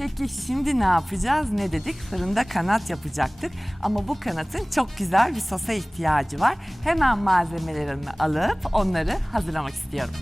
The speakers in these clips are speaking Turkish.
Peki şimdi ne yapacağız? Ne dedik? Fırında kanat yapacaktık. Ama bu kanatın çok güzel bir sosa ihtiyacı var. Hemen malzemelerini alıp onları hazırlamak istiyorum.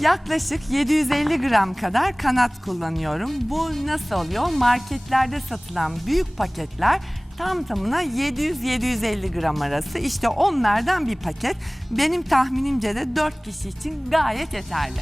Yaklaşık 750 gram kadar kanat kullanıyorum. Bu nasıl oluyor? Marketlerde satılan büyük paketler tam tamına 700-750 gram arası. İşte onlardan bir paket. Benim tahminimce de 4 kişi için gayet yeterli.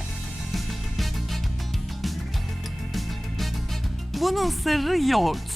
Bunun sırrı yoğurt.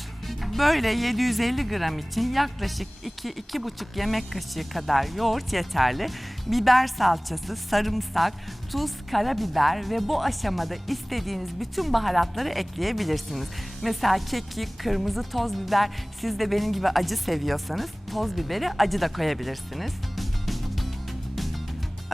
Böyle 750 gram için yaklaşık 2-2,5 yemek kaşığı kadar yoğurt yeterli. Biber salçası, sarımsak, tuz, karabiber ve bu aşamada istediğiniz bütün baharatları ekleyebilirsiniz. Mesela kekik, kırmızı toz biber, siz de benim gibi acı seviyorsanız toz biberi acı da koyabilirsiniz.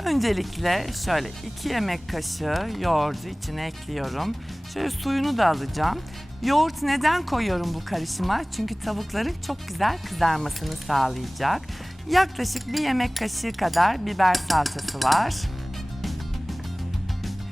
Öncelikle şöyle 2 yemek kaşığı yoğurdu içine ekliyorum. Şöyle suyunu da alacağım. Yoğurt neden koyuyorum bu karışıma? Çünkü tavukların çok güzel kızarmasını sağlayacak. Yaklaşık bir yemek kaşığı kadar biber salçası var.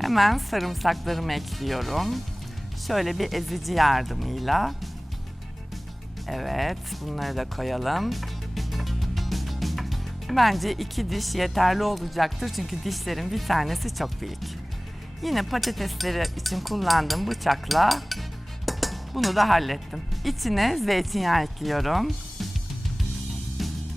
Hemen sarımsaklarımı ekliyorum. Şöyle bir ezici yardımıyla. Evet, bunları da koyalım. Bence iki diş yeterli olacaktır çünkü dişlerin bir tanesi çok büyük. Yine patatesleri için kullandığım bıçakla bunu da hallettim. İçine zeytinyağı ekliyorum.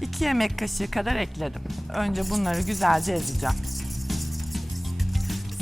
2 yemek kaşığı kadar ekledim. Önce bunları güzelce ezeceğim.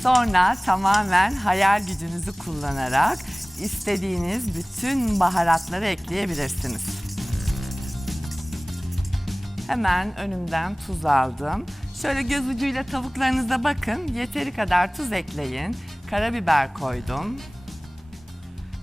Sonra tamamen hayal gücünüzü kullanarak istediğiniz bütün baharatları ekleyebilirsiniz. Hemen önümden tuz aldım. Şöyle göz ucuyla tavuklarınıza bakın. Yeteri kadar tuz ekleyin. Karabiber koydum.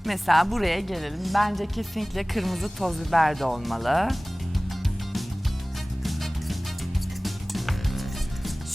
Mesela buraya gelelim. Bence kesinlikle kırmızı toz biber de olmalı.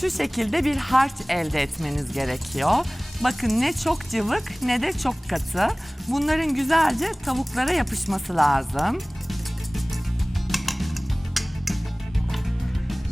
Şu şekilde bir harç elde etmeniz gerekiyor. Bakın ne çok cıvık ne de çok katı. Bunların güzelce tavuklara yapışması lazım.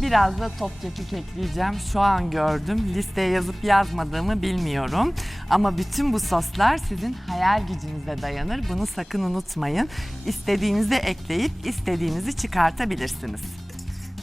Biraz da top kekik ekleyeceğim. Şu an gördüm. Listeye yazıp yazmadığımı bilmiyorum. Ama bütün bu soslar sizin hayal gücünüze dayanır. Bunu sakın unutmayın. İstediğinizi ekleyip istediğinizi çıkartabilirsiniz.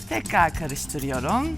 Tekrar karıştırıyorum.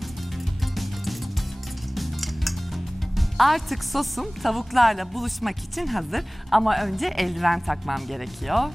Artık sosum tavuklarla buluşmak için hazır ama önce eldiven takmam gerekiyor.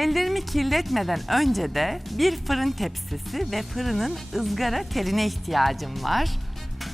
Ellerimi kirletmeden önce de bir fırın tepsisi ve fırının ızgara teline ihtiyacım var.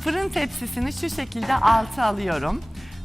Fırın tepsisini şu şekilde alta alıyorum.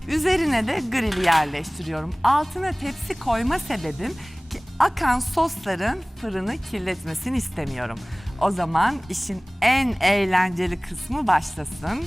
Üzerine de grili yerleştiriyorum. Altına tepsi koyma sebebim ki akan sosların fırını kirletmesini istemiyorum. O zaman işin en eğlenceli kısmı başlasın.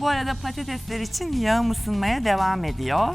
Bu arada patatesler için yağım ısınmaya devam ediyor.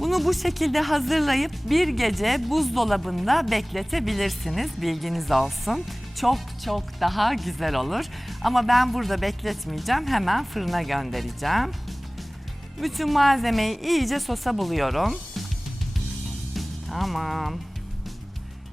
Bunu bu şekilde hazırlayıp bir gece buzdolabında bekletebilirsiniz. Bilginiz olsun. Çok çok daha güzel olur. Ama ben burada bekletmeyeceğim. Hemen fırına göndereceğim. Bütün malzemeyi iyice sosa buluyorum. Tamam.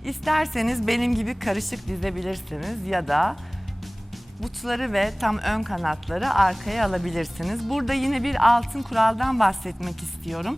İsterseniz benim gibi karışık dizebilirsiniz ya da butları ve tam ön kanatları arkaya alabilirsiniz. Burada yine bir altın kuraldan bahsetmek istiyorum.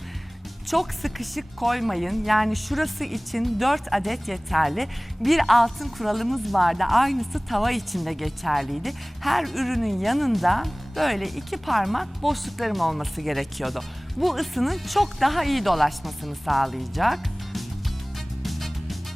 Çok sıkışık koymayın. Yani şurası için 4 adet yeterli. Bir altın kuralımız vardı. Aynısı tava için de geçerliydi. Her ürünün yanında böyle iki parmak boşluklarım olması gerekiyordu. Bu ısının çok daha iyi dolaşmasını sağlayacak.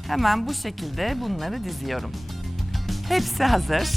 Hemen bu şekilde bunları diziyorum. Hepsi hazır.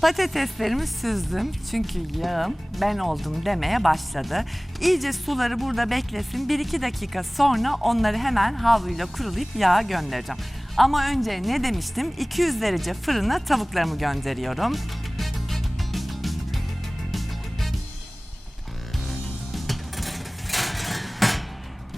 Patateslerimi süzdüm çünkü yağım ben oldum demeye başladı. İyice suları burada beklesin. 1-2 dakika sonra onları hemen havluyla kurulayıp yağa göndereceğim. Ama önce ne demiştim? 200 derece fırına tavuklarımı gönderiyorum.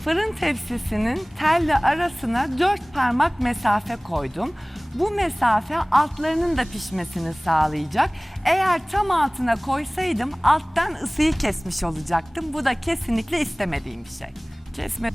Fırın tepsisinin telle arasına 4 parmak mesafe koydum. Bu mesafe altlarının da pişmesini sağlayacak. Eğer tam altına koysaydım alttan ısıyı kesmiş olacaktım. Bu da kesinlikle istemediğim bir şey. Kesme.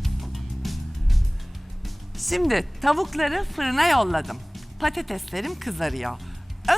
Şimdi tavukları fırına yolladım. Patateslerim kızarıyor.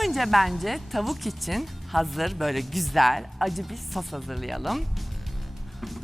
Önce bence tavuk için hazır böyle güzel acı bir sos hazırlayalım.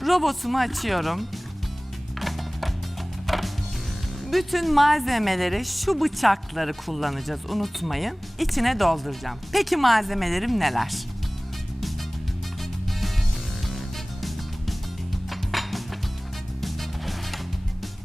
Robotumu açıyorum. Bütün malzemeleri şu bıçakları kullanacağız unutmayın. İçine dolduracağım. Peki malzemelerim neler?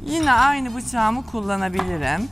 Yine aynı bıçağımı kullanabilirim.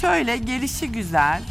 Şöyle gelişi güzel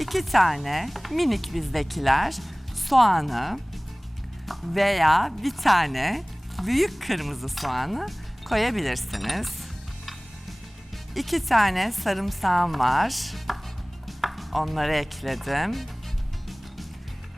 iki tane minik bizdekiler soğanı veya bir tane büyük kırmızı soğanı koyabilirsiniz. İki tane sarımsağım var. Onları ekledim.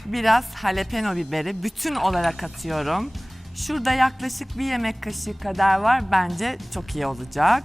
Biraz jalapeno biberi bütün olarak atıyorum. Şurada yaklaşık bir yemek kaşığı kadar var. Bence çok iyi olacak.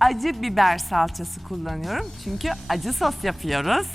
Acı biber salçası kullanıyorum. Çünkü acı sos yapıyoruz.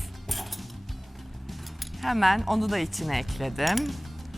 Hemen onu da içine ekledim.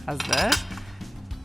Hazır.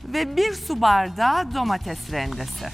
Ve bir su bardağı domates rendesi.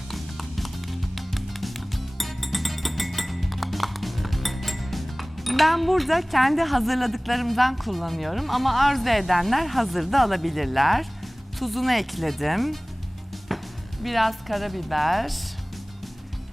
Ben burada kendi hazırladıklarımdan kullanıyorum ama arzu edenler hazırda alabilirler. Tuzunu ekledim. Biraz karabiber.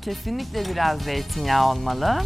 Kesinlikle biraz zeytinyağı olmalı.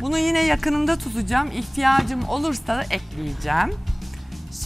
Bunu yine yakınımda tutacağım. İhtiyacım olursa da ekleyeceğim.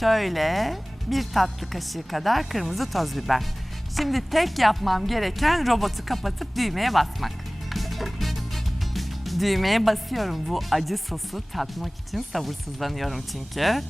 Şöyle bir tatlı kaşığı kadar kırmızı toz biber. Şimdi tek yapmam gereken robotu kapatıp düğmeye basmak. Düğmeye basıyorum bu acı sosu tatmak için sabırsızlanıyorum çünkü.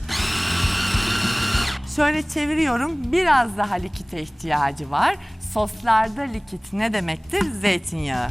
Şöyle çeviriyorum. Biraz daha likite ihtiyacı var. Soslarda likit ne demektir? Zeytinyağı.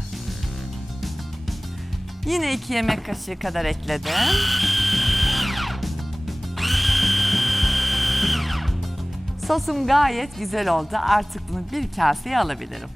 Yine iki yemek kaşığı kadar ekledim. Sosum gayet güzel oldu. Artık bunu bir kaseye alabilirim.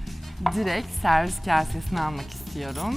Direkt servis kasesine almak istiyorum.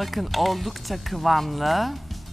Bakın oldukça kıvamlı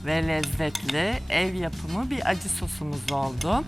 ve lezzetli ev yapımı bir acı sosumuz oldu.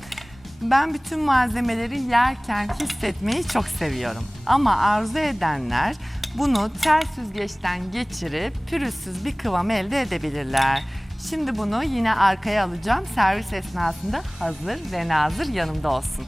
Ben bütün malzemeleri yerken hissetmeyi çok seviyorum. Ama arzu edenler bunu ters süzgeçten geçirip pürüzsüz bir kıvam elde edebilirler. Şimdi bunu yine arkaya alacağım. Servis esnasında hazır ve nazır yanımda olsun.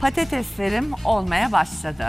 Patateslerim olmaya başladı.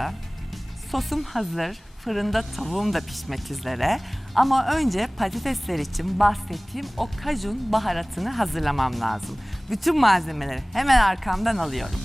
Sosum hazır. Fırında tavuğum da pişmek üzere. Ama önce patatesler için bahsettiğim o kajun baharatını hazırlamam lazım. Bütün malzemeleri hemen arkamdan alıyorum.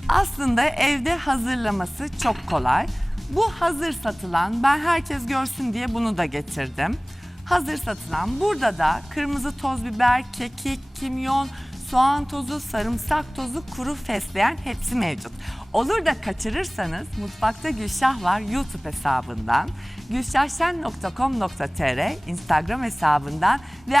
Aslında evde hazırlaması çok kolay. Bu hazır satılan, ben herkes görsün diye bunu da getirdim. Hazır satılan, burada da kırmızı toz biber, kekik, kimyon, soğan tozu, sarımsak tozu, kuru fesleğen hepsi mevcut. Olur da kaçırırsanız Mutfakta Gülşah var YouTube hesabından, gülşahşen.com.tr Instagram hesabından ve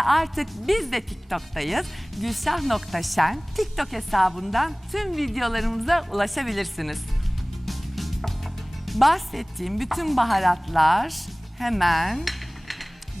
artık biz de TikTok'tayız. Gülşah.şen TikTok hesabından tüm videolarımıza ulaşabilirsiniz. Bahsettiğim bütün baharatlar hemen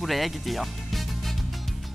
buraya gidiyor.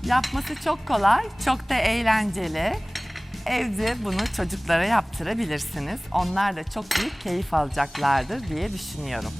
Yapması çok kolay, çok da eğlenceli. Evde bunu çocuklara yaptırabilirsiniz. Onlar da çok büyük keyif alacaklardır diye düşünüyorum.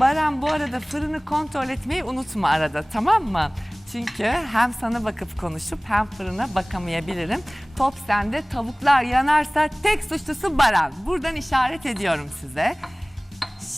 Baran bu arada fırını kontrol etmeyi unutma arada tamam mı? Çünkü hem sana bakıp konuşup hem fırına bakamayabilirim. Top sende tavuklar yanarsa tek suçlusu Baran. Buradan işaret ediyorum size.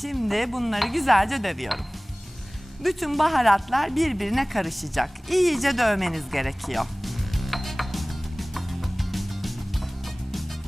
Şimdi bunları güzelce dövüyorum. Bütün baharatlar birbirine karışacak. İyice dövmeniz gerekiyor.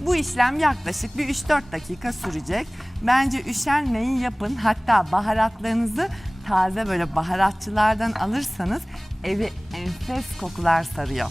Bu işlem yaklaşık bir 3-4 dakika sürecek. Bence üşenmeyin yapın. Hatta baharatlarınızı taze böyle baharatçılardan alırsanız evi enfes kokular sarıyor.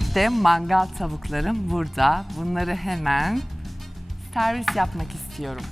İşte mangal tavuklarım burada. Bunları hemen servis yapmak istiyorum.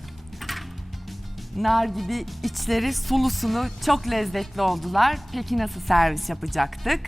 Nar gibi içleri sulu sulu çok lezzetli oldular. Peki nasıl servis yapacaktık?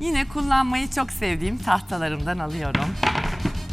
Yine kullanmayı çok sevdiğim tahtalarımdan alıyorum.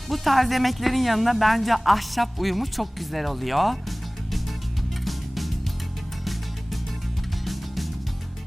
Bu tarz yemeklerin yanına bence ahşap uyumu çok güzel oluyor.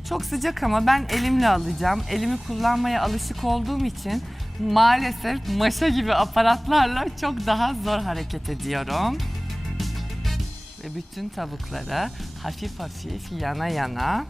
Çok sıcak ama ben elimle alacağım. Elimi kullanmaya alışık olduğum için maalesef maşa gibi aparatlarla çok daha zor hareket ediyorum. Ve bütün tavukları hafif hafif yana yana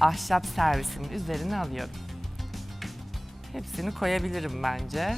ahşap servisimin üzerine alıyorum. Hepsini koyabilirim bence.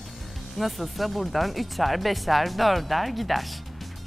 Nasılsa buradan üçer, beşer, dörder gider.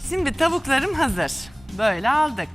Şimdi tavuklarım hazır. Böyle aldık.